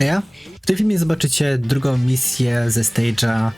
Ja? W tym filmie zobaczycie drugą misję ze stage'a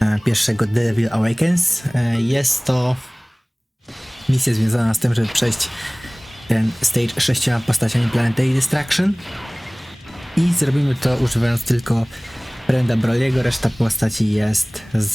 e, pierwszego Devil Awakens. E, jest to misja związana z tym, żeby przejść ten stage sześcioma postaciami Planetary Distraction. I zrobimy to używając tylko Brenda Broliego, reszta postaci jest z,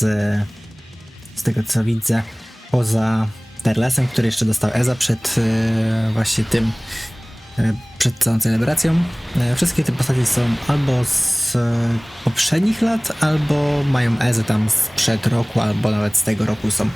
z tego co widzę poza Terlesem, który jeszcze dostał Eza przed e, właśnie tym przed całą celebracją. E, Wszystkie te postacie są albo z e, poprzednich lat, albo mają Ezę tam sprzed roku, albo nawet z tego roku są.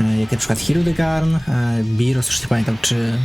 E, Jak na przykład Hirudegarn, e, Biros, już nie pamiętam czy...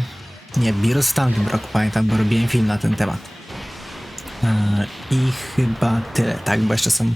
Nie, Biros w tamtym roku pamiętam, bo robiłem film na ten temat. E, I chyba tyle, tak, bo jeszcze są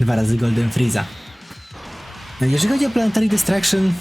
dwa razy Golden Freeza. E, Jeżeli chodzi o Planetary Distraction,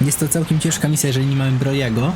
jest to całkiem ciężka misja, jeżeli nie mamy Brojego,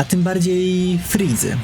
a tym bardziej Freezy. E,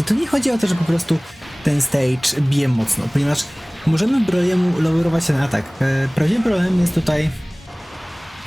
I tu nie chodzi o to, że po prostu ten stage bije mocno, ponieważ możemy Brojemu lowerować ten atak. E, Prawdziwym problemem jest tutaj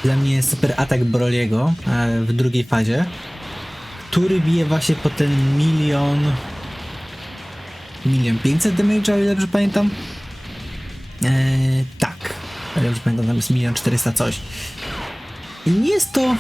dla mnie super atak Broliego e, w drugiej fazie, który bije właśnie po ten milion milion 500 damage, o ile dobrze pamiętam. Eee, tak, o ile dobrze pamiętam, tam jest milion 400 coś. I nie jest to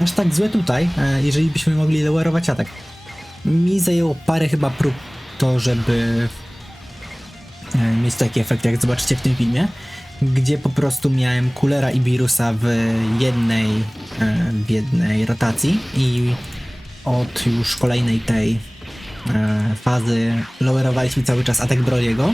aż tak złe tutaj, e, jeżeli byśmy mogli lowerować atak. Mi zajęło parę chyba prób to, żeby e, mieć taki efekt, jak zobaczycie w tym filmie, gdzie po prostu miałem Kulera i Virusa w jednej, e, w jednej rotacji i od już kolejnej tej fazy lowerowaliśmy cały czas atak Broliego,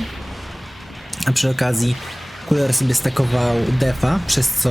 a przy okazji Kuler sobie stakował defa, przez co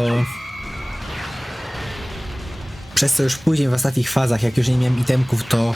przez co już później w ostatnich fazach, jak już nie miałem itemków, to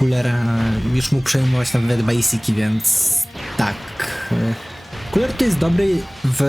Cooler już mógł przejmować nawet basiki, więc tak. Cooler to jest dobry w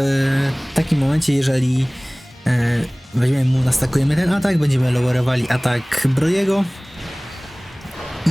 takim momencie, jeżeli e, weźmiemy mu, nastakujemy ten atak, będziemy lowerowali atak Brojego i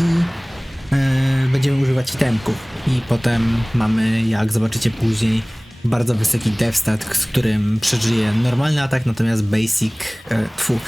e, będziemy używać itemków. I potem mamy, jak zobaczycie później, bardzo wysoki devstat, z którym przeżyje normalny atak, natomiast basic, e, tfu,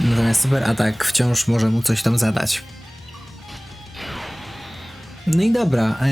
natomiast super atak wciąż może mu coś tam zadać. No i dobra, e,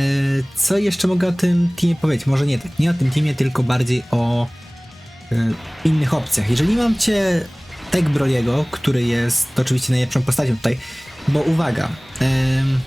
co jeszcze mogę o tym teamie powiedzieć? Może nie nie o tym teamie, tylko bardziej o e, innych opcjach. Jeżeli mam cię Tech Broliego, który jest oczywiście najlepszą postacią tutaj, bo uwaga, em,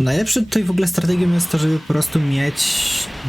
najlepszą tutaj w ogóle strategią jest to, żeby po prostu mieć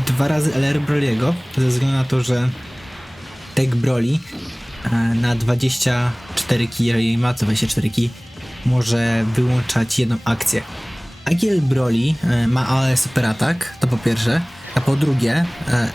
dwa razy LR Broliego, ze względu na to, że Tech Broli na 24 key, jeżeli ma to 24 key, może wyłączać jedną akcję. Agiel Broly e, ma AOE super atak, to po pierwsze, a po drugie, e,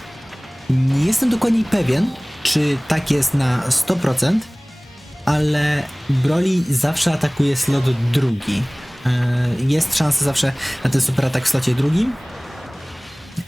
nie jestem dokładnie pewien, czy tak jest na 100%, ale Broly zawsze atakuje slot drugi. E, Jest szansa zawsze na ten super atak w slocie drugim.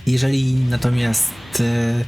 Jeżeli natomiast e,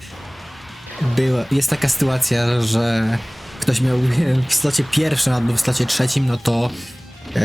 była, jest taka sytuacja, że ktoś miał w slocie pierwszym albo w slocie trzecim, no to e,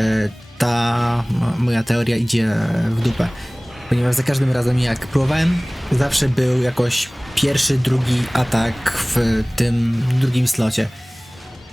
ta moja teoria idzie w dupę. Ponieważ za każdym razem jak próbowałem, zawsze był jakoś pierwszy, drugi atak w tym drugim slocie.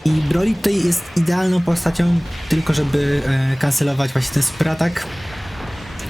I Broly tutaj jest idealną postacią, tylko żeby e, kancelować właśnie ten super atak.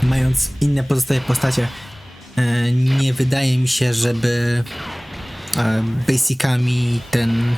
Mając inne pozostałe postacie, e, nie wydaje mi się, żeby basicami ten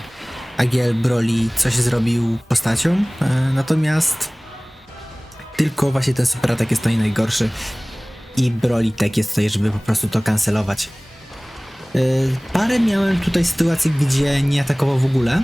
Agiel Broly coś zrobił postacią. E, natomiast tylko właśnie ten super atak jest tutaj najgorszy i Broly tak jest tutaj, żeby po prostu to kancelować. Yy, parę miałem tutaj sytuacji, gdzie nie atakował w ogóle,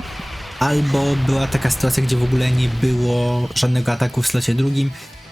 albo była taka sytuacja, gdzie w ogóle nie było żadnego ataku w slocie drugim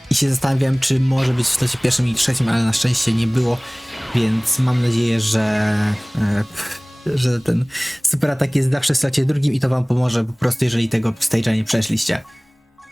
i się zastanawiam, czy może być w slocie pierwszym i trzecim, ale na szczęście nie było, więc mam nadzieję, że, e, że ten super atak jest zawsze w slocie drugim i to wam pomoże po prostu, jeżeli tego stage'a nie przeszliście.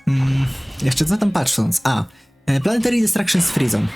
Mm, jeszcze co tam patrząc? A, e, Planetary Distraction z Freezą.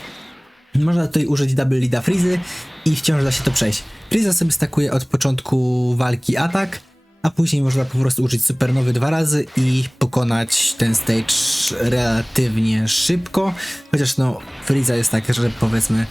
Można tutaj użyć Double Leada Freezy i wciąż da się to przejść. Freeza sobie stakuje od początku walki atak, a później można po prostu użyć supernowy dwa razy i pokonać ten stage relatywnie szybko. Chociaż no, Freeza jest tak, że powiedzmy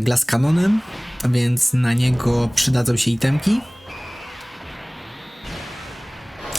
Glass Canonem, więc na niego przydadzą się itemki.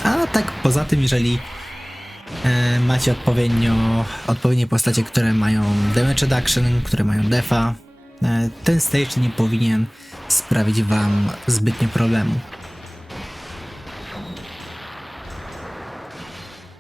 A tak poza tym, jeżeli e, macie odpowiednio, odpowiednie postacie, które mają damage reduction, które mają defa, e, ten stage nie powinien sprawić wam zbytnio problemu.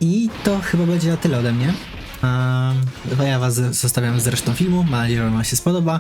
I to chyba będzie na tyle ode mnie. Ehm, Ja was zostawiam z resztą filmu. Mam nadzieję, że wam się spodoba.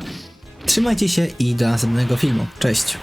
Trzymajcie się i do następnego filmu. Cześć!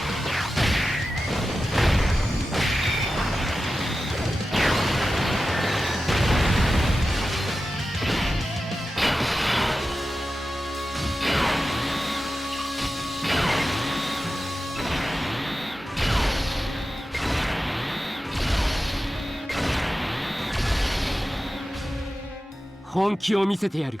本気を見せてやる。